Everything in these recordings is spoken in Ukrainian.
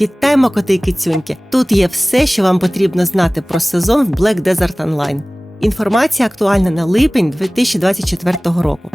Вітаємо коти і кицюньки! Тут є все, що вам потрібно знати про сезон в Black Desert Online. Інформація актуальна на липень 2024 року.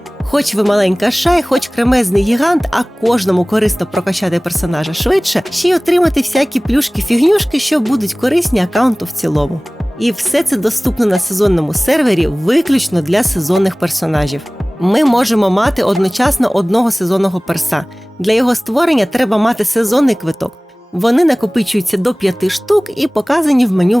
Хоч ви маленька шай, хоч кремезний гігант, а кожному корисно прокачати персонажа швидше, ще й отримати всякі плюшки-фігнюшки, що будуть корисні аккаунту в цілому. І все це доступно на сезонному сервері виключно для сезонних персонажів. Ми можемо мати одночасно одного сезонного перса. Для його створення треба мати сезонний квиток. Вони накопичуються до 5 штук і показані в меню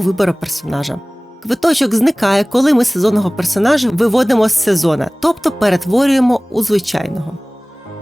вибору персонажа. Квиточок зникає, коли ми сезонного персонажа виводимо з сезона, тобто перетворюємо у звичайного.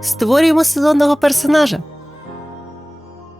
Створюємо сезонного персонажа.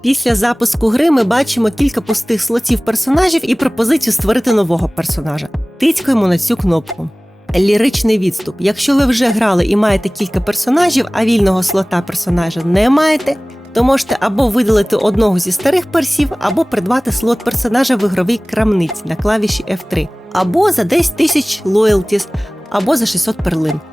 Після запуску гри ми бачимо кілька пустих слотів персонажів і пропозицію створити нового персонажа. Тицькаємо на цю кнопку. Ліричний відступ. Якщо ви вже грали і маєте кілька персонажів, а вільного слота персонажа не маєте, то можете або видалити одного зі старих персів, або придбати слот персонажа в ігровій крамниці на клавіші F3, або за 10 тисяч лоялтіс, або за 600 перлин.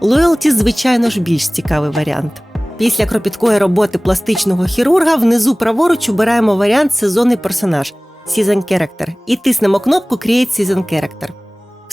Лоялтіс, звичайно ж, більш цікавий варіант. Після кропіткої роботи пластичного хірурга внизу праворуч обираємо варіант сезонний персонаж Season Character і тиснемо кнопку Create Season Character.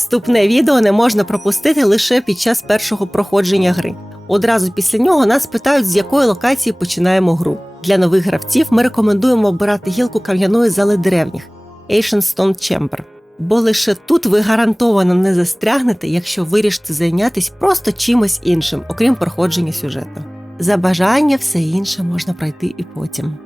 Вступне відео не можна пропустити лише під час першого проходження гри. Одразу після нього нас питають, з якої локації починаємо гру. Для нових гравців ми рекомендуємо обирати гілку кам'яної зали древніх Ancient Stone Chamber. Бо лише тут ви гарантовано не застрягнете, якщо вирішите зайнятися просто чимось іншим, окрім проходження сюжету. За бажання все інше можна пройти і потім.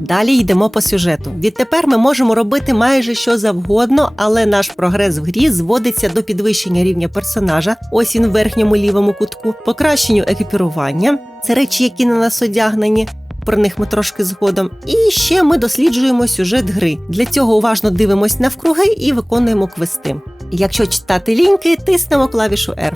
Далі йдемо по сюжету. Відтепер ми можемо робити майже що завгодно, але наш прогрес в грі зводиться до підвищення рівня персонажа, ось він в верхньому лівому кутку, покращенню екіпірування, це речі, які на нас одягнені. Про них ми трошки згодом. І ще ми досліджуємо сюжет гри. Для цього уважно дивимось навкруги і виконуємо квести. Якщо читати ліньки, тиснемо клавішу R.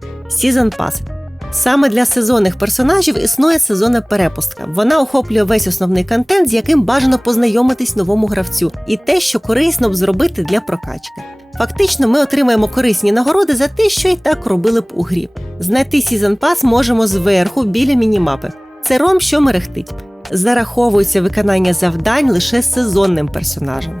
Season Pass. Саме для сезонних персонажів існує сезонна перепустка. Вона охоплює весь основний контент, з яким бажано познайомитись новому гравцю, і те, що корисно б зробити для прокачки. Фактично, ми отримаємо корисні нагороди за те, що і так робили б у грі. Знайти Season Pass можемо зверху біля мінімапи. Це ром, що мерехтить. Зараховується виконання завдань лише сезонним персонажем.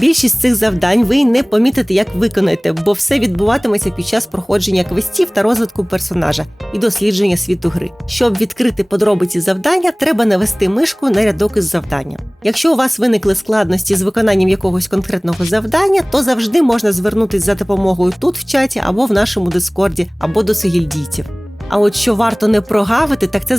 Більшість цих завдань ви не помітите, як виконаєте, бо все відбуватиметься під час проходження квестів та розвитку персонажа і дослідження світу гри. Щоб відкрити подробиці завдання, треба навести мишку на рядок із завданням. Якщо у вас виникли складності з виконанням якогось конкретного завдання, то завжди можна звернутися за допомогою тут в чаті або в нашому дискорді, або до сигільдійців. А от що варто не прогавити, так це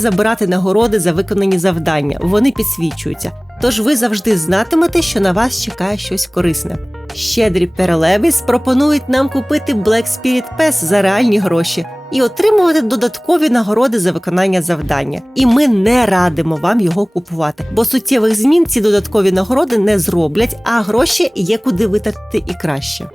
забирати нагороди за виконані завдання. Вони підсвічуються. Тож ви завжди знатимете, що на вас чекає щось корисне. Щедрі перелебіс пропонують нам купити Black Spirit Pass за реальні гроші і отримувати додаткові нагороди за виконання завдання. І ми не радимо вам його купувати, бо суттєвих змін ці додаткові нагороди не зроблять, а гроші є куди витратити і краще.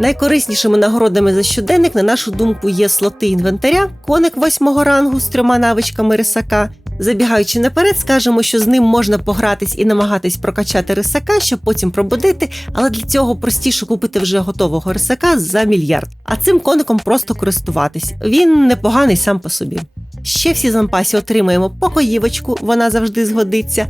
Найкориснішими нагородами за щоденник, на нашу думку, є слоти інвентаря, коник восьмого рангу з трьома навичками рисака. Забігаючи наперед, скажемо, що з ним можна погратись і намагатись прокачати рисака, щоб потім пробудити, але для цього простіше купити вже готового рисака за мільярд. А цим коником просто користуватись. Він непоганий сам по собі. Ще в сізонпасі отримаємо покоївочку, вона завжди згодиться,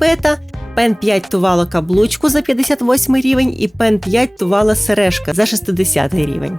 пета, пен 5 тувала каблучку за 58 рівень і пен 5 тувала сережка за 60 рівень.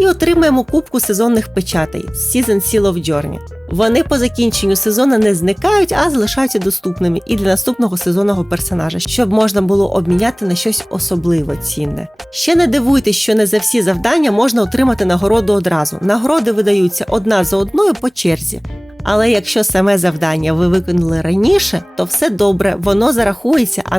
І отримаємо кубку сезонних печатей Season Seal of Journey. Вони по закінченню сезону не зникають, а залишаються доступними і для наступного сезонного персонажа, щоб можна було обміняти на щось особливо цінне. Ще не дивуйтесь, що не за всі завдання можна отримати нагороду одразу. Нагороди видаються одна за одною по черзі. Але якщо саме завдання ви виконали раніше, то все добре, воно зарахується, а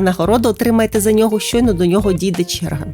нагороду отримаєте за нього, щойно до нього дійде черга.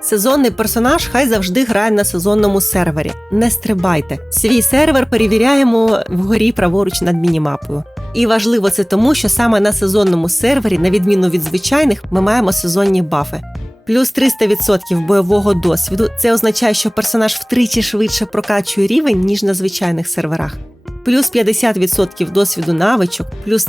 Сезонний персонаж хай завжди грає на сезонному сервері. Не стрибайте. Свій сервер перевіряємо вгорі праворуч над мінімапою. І важливо це тому, що саме на сезонному сервері, на відміну від звичайних, ми маємо сезонні бафи. Плюс 300% бойового досвіду. Це означає, що персонаж втричі швидше прокачує рівень, ніж на звичайних серверах. Плюс 50% досвіду навичок, плюс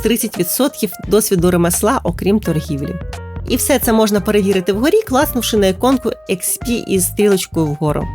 30% досвіду ремесла, окрім торгівлі. І все це можна перевірити вгорі, класнувши на іконку XP із стрілочкою вгору.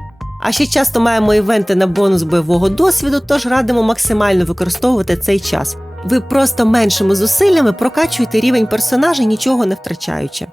А ще часто маємо івенти на бонус бойового досвіду, тож радимо максимально використовувати цей час. Ви просто меншими зусиллями прокачуєте рівень персонажа, нічого не втрачаючи.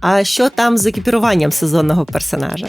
А що там з екіпіруванням сезонного персонажа?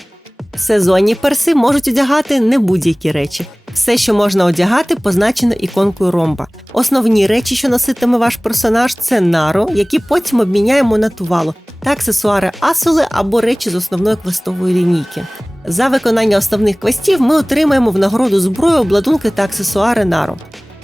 Сезонні перси можуть одягати не будь-які речі. Все, що можна одягати, позначено іконкою ромба. Основні речі, що носитиме ваш персонаж, це наро, які потім обміняємо на тувалу, та аксесуари асули або речі з основної квестової лінійки. За виконання основних квестів ми отримаємо в нагороду зброю, обладунки та аксесуари наро.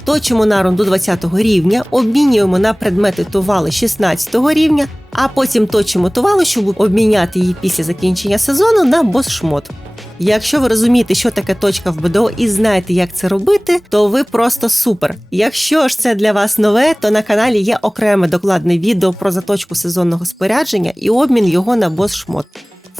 Точимо нару до 20 рівня, обмінюємо на предмети тували 16 рівня, а потім точимо тувалу, щоб обміняти її після закінчення сезону на бос-шмот. Якщо ви розумієте, що таке точка в БДО і знаєте, як це робити, то ви просто супер. Якщо ж це для вас нове, то на каналі є окреме докладне відео про заточку сезонного спорядження і обмін його на бос-шмот.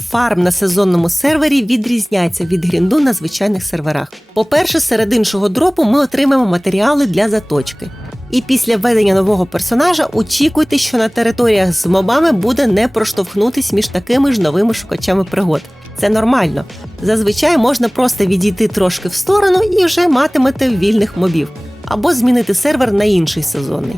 Фарм на сезонному сервері відрізняється від грінду на звичайних серверах. По-перше, серед іншого дропу ми отримаємо матеріали для заточки. І після введення нового персонажа очікуйте, що на територіях з мобами буде не проштовхнутись між такими ж новими шукачами пригод. Це нормально. Зазвичай можна просто відійти трошки в сторону і вже матимете вільних мобів, або змінити сервер на інший сезонний,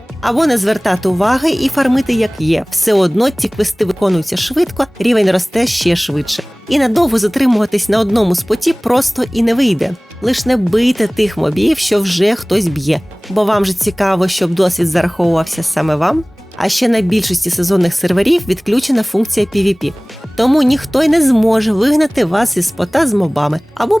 або не звертати уваги і фармити як є. Все одно ці квести виконуються швидко, рівень росте ще швидше. І надовго затримуватись на одному споті просто і не вийде. Лиш не бийте тих мобів, що вже хтось б'є, бо вам же цікаво, щоб досвід зараховувався саме вам. А ще на більшості сезонних серверів відключена функція PvP. Тому ніхто й не зможе вигнати вас із спота з мобами або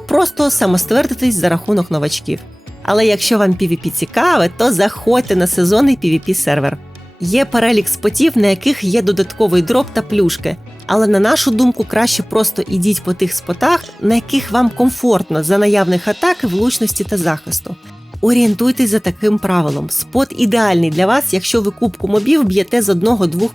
просто самоствердитись за рахунок новачків. Але якщо вам PvP цікаве, то заходьте на сезонний PvP сервер. Є перелік спотів, на яких є додатковий дроп та плюшки. Але на нашу думку, краще просто ідіть по тих спотах, на яких вам комфортно за наявних атак, влучності та захисту. Орієнтуйтесь за таким правилом. Спот ідеальний для вас, якщо ви кубку мобів б'єте з одного-двох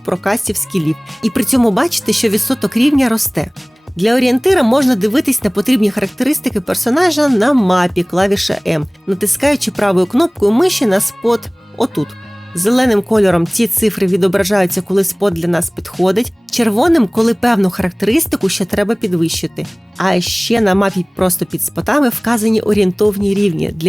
прокастів скілів, і при цьому бачите, що відсоток рівня росте. Для орієнтира можна дивитись на потрібні характеристики персонажа на мапі клавіша М, натискаючи правою кнопкою миші на спот отут. Зеленим кольором ці цифри відображаються, коли спот для нас підходить, червоним, коли певну характеристику ще треба підвищити. А ще на мапі просто під спотами вказані орієнтовні рівні, для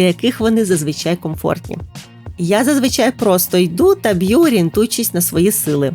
яких вони зазвичай комфортні. Я зазвичай просто йду та б'ю, орієнтуючись на свої сили.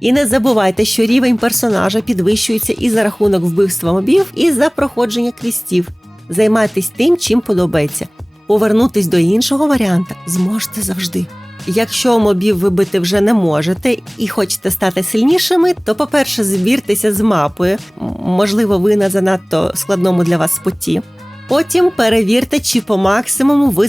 І не забувайте, що рівень персонажа підвищується і за рахунок вбивства мобів, і за проходження квістів. Займайтесь тим, чим подобається. Повернутись до іншого варіанта зможете завжди. Якщо мобів вибити вже не можете і хочете стати сильнішими, то, по-перше, звіртеся з мапою, можливо, ви на занадто складному для вас споті. Потім перевірте, чи по максимуму ви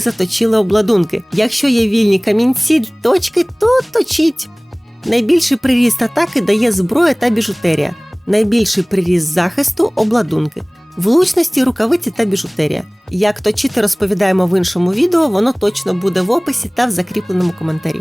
заточили обладунки. Якщо є вільні камінці, точки, то точіть. Найбільший приріст атаки дає зброя та біжутерія, найбільший приріст захисту обладунки, влучності, рукавиці та біжутерія. Як точити розповідаємо в іншому відео, воно точно буде в описі та в закріпленому коментарі.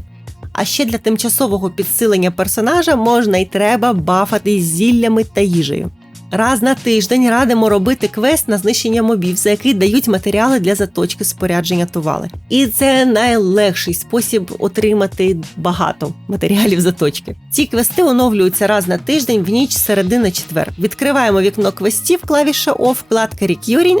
А ще для тимчасового підсилення персонажа можна і треба бафати зіллями та їжею. Раз на тиждень радимо робити квест на знищення мобів, за який дають матеріали для заточки спорядження тували. І це найлегший спосіб отримати багато матеріалів заточки. Ці квести оновлюються раз на тиждень в ніч середи на четвер. Відкриваємо вікно квестів, клавіша Off, вкладка Recurring,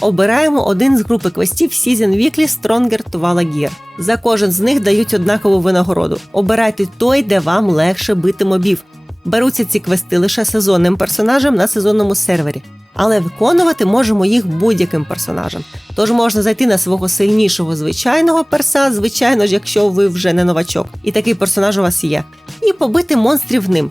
обираємо один з групи квестів Season Weekly Stronger Tuvala Gear. За кожен з них дають однакову винагороду. Обирайте той, де вам легше бити мобів. Беруться ці квести лише сезонним персонажем на сезонному сервері, але виконувати можемо їх будь-яким персонажем. Тож можна зайти на свого сильнішого звичайного перса, звичайно ж, якщо ви вже не новачок, і такий персонаж у вас є. І побити монстрів ним.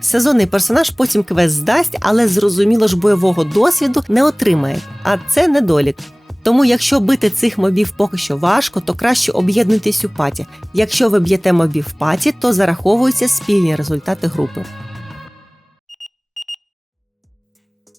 Сезонний персонаж потім квест здасть, але зрозуміло ж бойового досвіду не отримає. А це недолік. Тому, якщо бити цих мобів поки що важко, то краще об'єднуйтесь у паті. Якщо ви б'єте мобів в паті, то зараховуються спільні результати групи.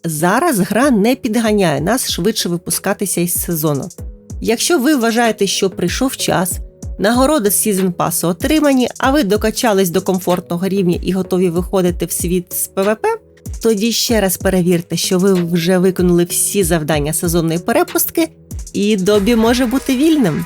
Зараз гра не підганяє нас швидше випускатися із сезону. Якщо ви вважаєте, що прийшов час, нагороди з Season Pass отримані, а ви докачались до комфортного рівня і готові виходити в світ з ПВП, тоді ще раз перевірте, що ви вже виконали всі завдання сезонної перепустки, і добі може бути вільним.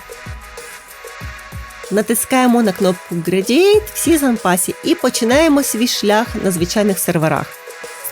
Натискаємо на кнопку Graduate в Season Pass і починаємо свій шлях на звичайних серверах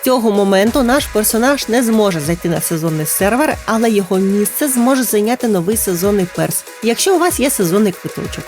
цього моменту наш персонаж не зможе зайти на сезонний сервер, але його місце зможе зайняти новий сезонний перс, якщо у вас є сезонний квиточок.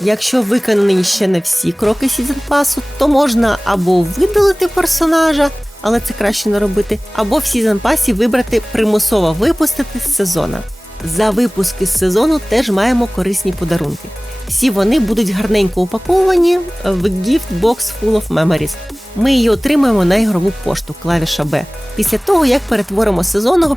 Якщо виконані ще не всі кроки Сізон пасу, то можна або видалити персонажа, але це краще не робити, або в Сізон пасі вибрати примусово випустити з сезона. За випуски з сезону теж маємо корисні подарунки. Всі вони будуть гарненько упаковані в Gift Box Full of Memories. Ми її отримаємо на ігрову пошту клавіша Б після того, як перетворимо сезонного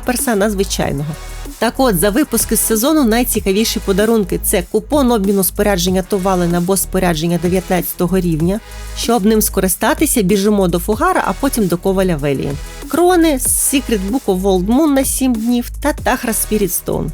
перса на звичайного. Так от, за випуски з сезону найцікавіші подарунки це купон обміну спорядження Товалин або спорядження 19 рівня. Щоб ним скористатися, біжимо до Фугара, а потім до Коваля Велії. Крони, Secret Book of Old Moon на 7 днів та Тахра Spirit Stone.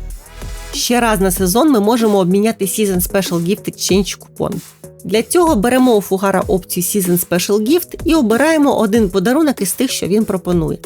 Ще раз на сезон ми можемо обміняти Season Special Gift Exchange купон. Для цього беремо у Фугара опцію Season Special Gift і обираємо один подарунок із тих, що він пропонує.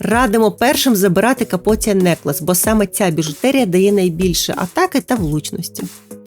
Радимо першим забирати капотія Necklace, бо саме ця біжутерія дає найбільше атаки та влучності.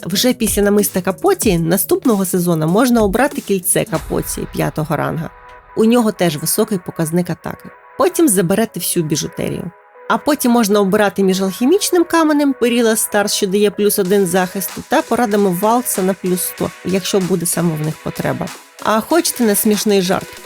Вже після намиста капотії наступного сезону можна обрати кільце капотії 5 ранга. У нього теж високий показник атаки. Потім заберете всю біжутерію. А потім можна обирати між алхімічним каменем Періла Старс, що дає плюс один захисту, та порадами Валкса на плюс 100, якщо буде саме в них потреба. А хочете на смішний жарт?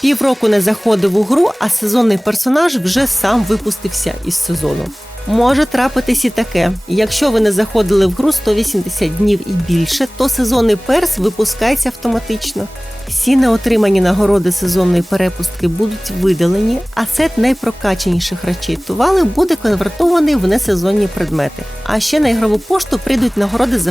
Півроку не заходив у гру, а сезонний персонаж вже сам випустився із сезону. Може трапитись і таке. Якщо ви не заходили в гру 180 днів і більше, то сезонний перс випускається автоматично. Всі неотримані нагороди сезонної перепустки будуть видалені, а сет найпрокаченіших речей тували буде конвертований в несезонні предмети. А ще на ігрову пошту прийдуть нагороди за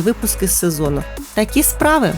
випуски з сезону. Такі справи.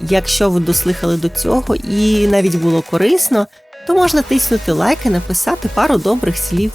Якщо ви дослухали до цього і навіть було корисно, то можна тиснути лайк і написати пару добрих слів.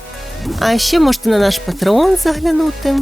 А ще можете на наш Patreon заглянути.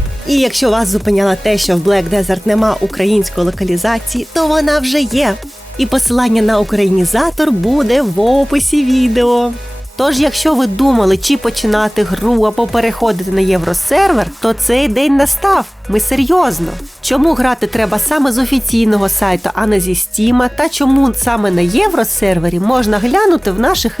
І якщо вас зупиняло те, що в Black Desert нема української локалізації, то вона вже є. І посилання на українізатор буде в описі відео. Тож, якщо ви думали, чи починати гру або переходити на євросервер, то цей день настав. Ми серйозно. Чому грати треба саме з офіційного сайту, а не зі Стіма, та чому саме на євросервері можна глянути в наших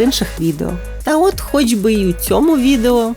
інших відео. Та от, хоч би і у цьому відео.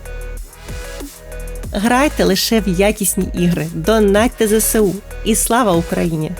Грайте лише в якісні ігри, донатьте ЗСУ і слава Україні!